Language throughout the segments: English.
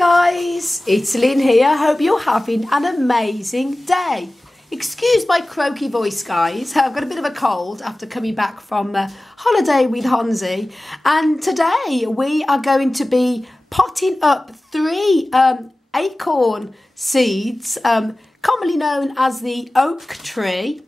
guys, it's Lynn here. Hope you're having an amazing day. Excuse my croaky voice, guys. I've got a bit of a cold after coming back from a holiday with Hansi. And today we are going to be potting up three um, acorn seeds, um, commonly known as the oak tree.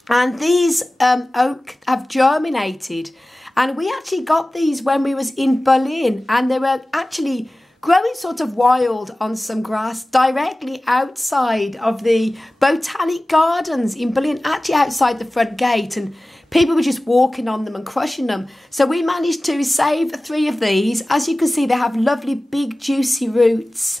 And these um, oak have germinated. And we actually got these when we was in Berlin and they were actually growing sort of wild on some grass directly outside of the botanic gardens in Berlin, actually outside the front gate. And people were just walking on them and crushing them. So we managed to save three of these. As you can see, they have lovely big juicy roots.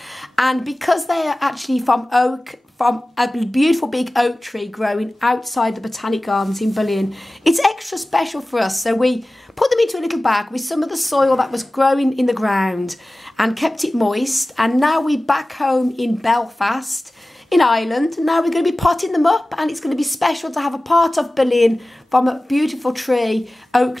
And because they are actually from oak, from a beautiful big oak tree growing outside the Botanic Gardens in Berlin. It's extra special for us. So we put them into a little bag with some of the soil that was growing in the ground and kept it moist. And now we're back home in Belfast in Ireland. Now we're going to be potting them up, and it's going to be special to have a part of Berlin from a beautiful tree, oak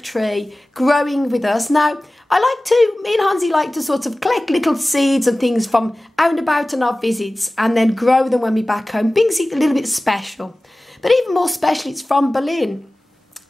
tree, growing with us. Now, I like to, me and Hansi like to sort of collect little seeds and things from out and about on our visits and then grow them when we're back home. Being a little bit special. But even more special, it's from Berlin.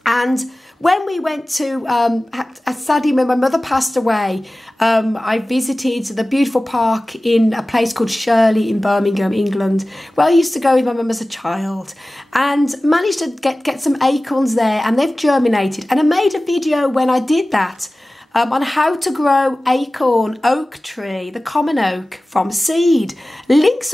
And when we went to, um, sadly, when my mother passed away, um, I visited the beautiful park in a place called Shirley in Birmingham, England, where I used to go with my mum as a child, and managed to get, get some acorns there, and they've germinated. And I made a video when I did that. Um, on how to grow acorn oak tree, the common oak, from seed. Links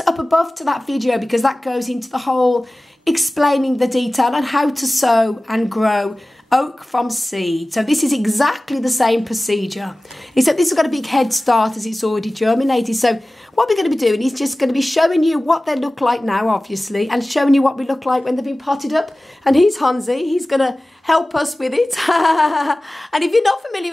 up above to that video because that goes into the whole explaining the detail on how to sow and grow oak from seed. So this is exactly the same procedure, except this has got a big head start as it's already germinated. So what we're going to be doing is just going to be showing you what they look like now, obviously, and showing you what we look like when they've been potted up. And he's Hansi. He's going to help us with it. and if you're not familiar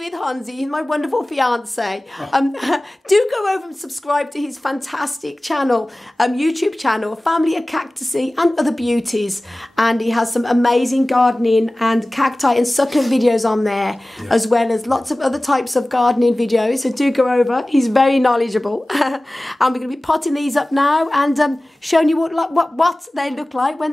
with Hansi, he's my wonderful fiance. Um, do go over and subscribe to his fantastic channel, um, YouTube channel, Family of Cactusy and Other Beauties. And he has some amazing gardening and cacti and succulent videos on there, yeah. as well as lots of other types of gardening videos. So do go over. He's very knowledgeable. and we're going to be potting these up now and um, showing you what, what, what they look like when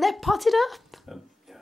they're potted up. Um, yeah.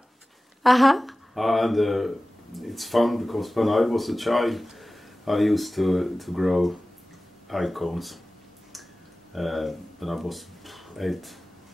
Uh-huh. Uh, and uh, it's fun because when I was a child, I used to to grow acorns. Uh, when I was eight,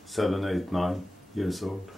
seven, eight, nine years old,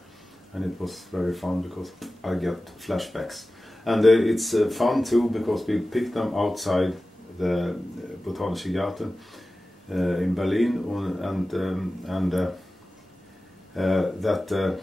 and it was very fun because I get flashbacks. And uh, it's uh, fun too because we picked them outside the Botanische Garten uh, in Berlin, and um, and uh, that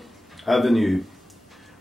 avenue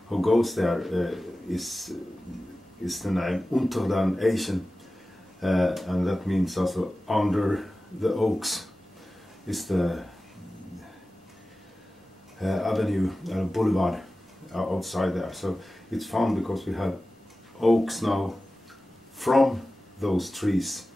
who goes there uh, is is the name Unter den Eichen, uh, and that means also under the oaks is the uh, avenue uh, boulevard outside there. So it's fun because we have oaks now from those trees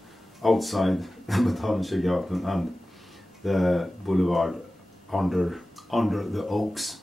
outside the Botanische Garten and the boulevard under under the oaks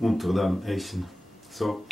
unter den Eichen. So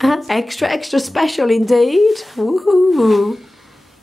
uh, extra, extra special indeed. Woohoo!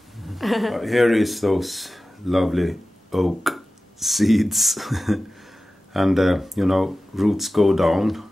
uh, here is those lovely oak seeds, and uh, you know roots go down.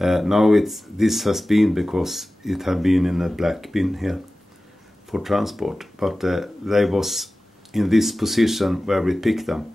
Uh, now it's this has been because it had been in a black bin here for transport, but uh, they was in this position where we picked them.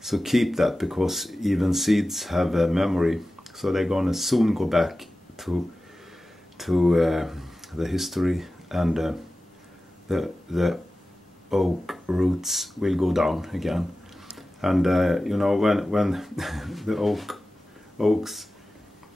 So keep that because even seeds have a memory. So they're gonna soon go back to to uh, the history and uh, the the oak roots will go down again and uh, you know when when the oak oaks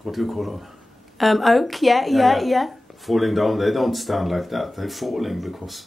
what do you call them um, oak yeah yeah yeah falling down they don't stand like that they're falling because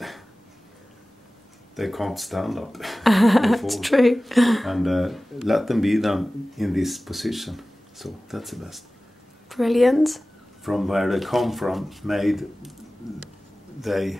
they can't stand up that's true and uh, let them be them in this position so that's the best brilliant from where they come from made they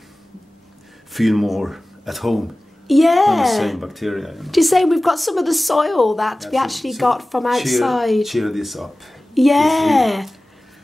feel more at home. Yeah. the same bacteria. You know. Do you say we've got some of the soil that we actually so got from outside? Cheer, cheer this up. Yeah.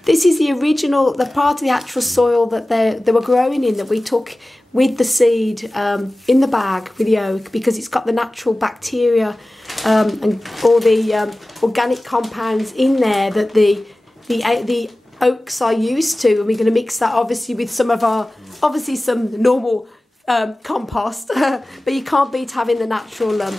This is the original, the part of the actual soil that they they were growing in that we took with the seed um, in the bag with the oak because it's got the natural bacteria um, and all the um, organic compounds in there that the the uh, the oaks are used to, and we're going to mix that obviously with some of our obviously some normal um, compost, but you can't beat having the natural um,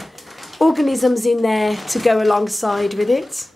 organisms in there to go alongside with it.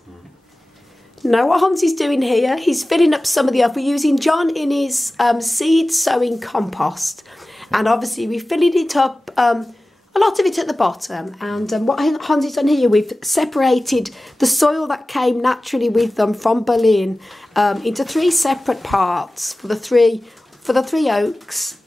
Now, what Hans is doing here, he's filling up some of the earth. We're using John Innes um, seed sowing compost, and obviously we're filling it up. Um, a lot of it at the bottom, and um, what Hans has done here, we've separated the soil that came naturally with them from Berlin um, into three separate parts for the three for the three oaks,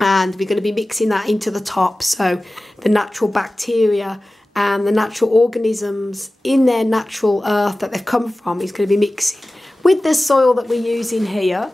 and we're going to be mixing that into the top. So the natural bacteria and the natural organisms in their natural earth that they've come from is going to be mixing with the soil that we're using here.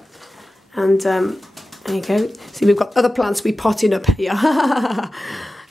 And um, there you go. See, we've got other plants we're potting up here.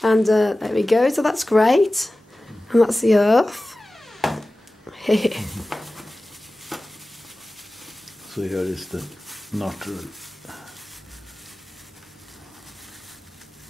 and uh, there we go. So that's great. And that's the earth. so here is the natural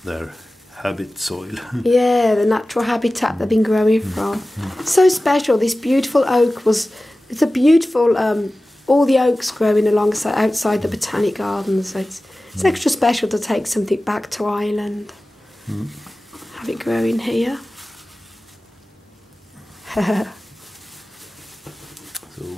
their habit soil. yeah, the natural habitat they've been growing mm. from. So special. This beautiful oak was. It's a beautiful. Um, all the oaks growing alongside outside the botanic gardens. So it's it's mm. extra special to take something back to Ireland. Mm. Have it growing here. so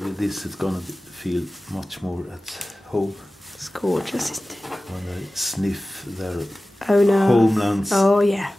with this, it's gonna feel much more at home. It's gorgeous, isn't it? When I sniff their Oh no. Homelands. Oh yeah.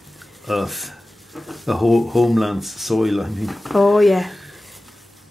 Earth. The whole homelands soil, I mean. Oh yeah.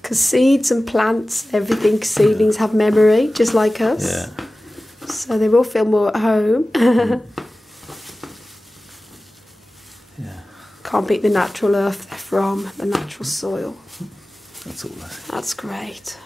Because seeds and plants, everything, seedlings yeah. have memory, just like us. Yeah. So they will feel more at home. mm. yeah. Can't beat the natural earth they're from, the natural soil. That's all. That's great.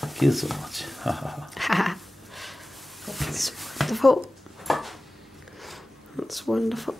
Thank you so much. That's wonderful. That's wonderful.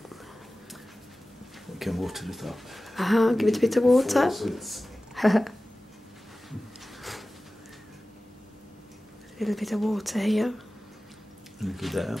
We can water it up. Uh huh. Give it a bit of water. a little bit of water here. A little there.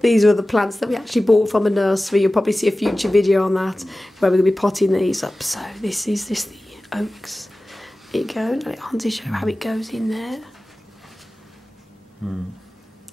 these are the plants that we actually bought from a nursery. You'll probably see a future video on that where we're going to be potting these up. So this is this the oaks. There you go. Let Hansi show how it goes in there. Hmm.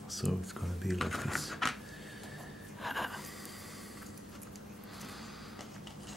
So it's going to be like this.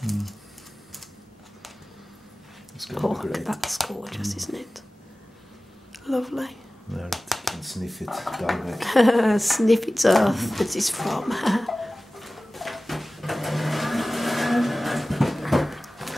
Mm. Oh, that's gorgeous, mm. isn't it? Lovely. There, you can sniff it direct. sniff its earth that it's from.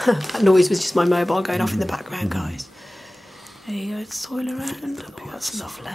that noise was just my mobile going off in the background, mm-hmm. guys. There you go, it's soil around. Oh, that's lovely.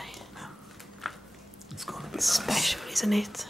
It's special, isn't it?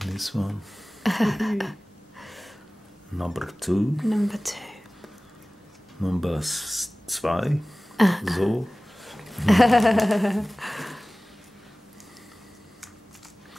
This one. Number two. Number two. Number zwei. so. oh,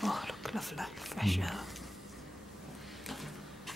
look, lovely. Fresh mm.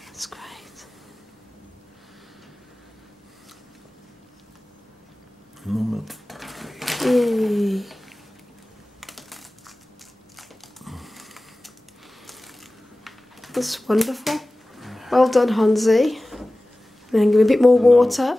That's great. Number three. Yay. That's wonderful. Well done, Hansi. Then give a bit more water.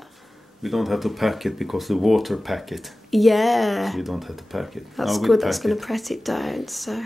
We don't have to pack it because the water pack it. Yeah. So we don't have to pack it. That's now good. That's going to press it down. So.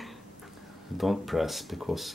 Don't press because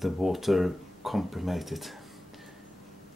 the water compressed it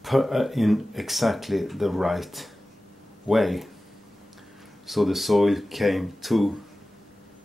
per, uh, in exactly the right way. So the soil came to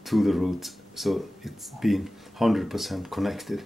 to the root. So it's been hundred percent connected.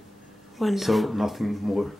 Wonderful. So nothing more.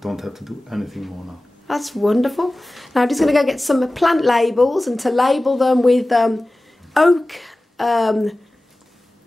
Don't have to do anything more now. That's wonderful. Now I'm just going to go get some plant labels and to label them with um, oak um,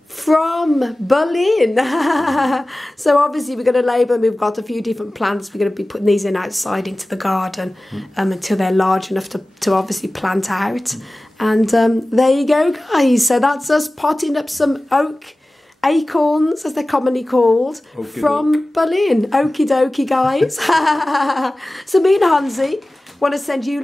from Berlin. so obviously we're going to label them. We've got a few different plants. We're going to be putting these in outside into the garden mm. um, until they're large enough to, to obviously plant out. And um, there you go, guys. So that's us potting up some oak acorns, as they're commonly called, Okey from doke. Berlin. Okie dokie, guys. so me and Hansi, Want to send you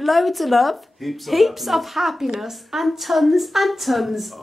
loads of love, Heaps of heaps of happiness, and tons and tons of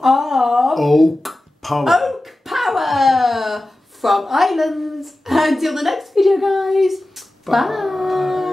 Oak power. oak power from Ireland. Until the next video, guys. Bye.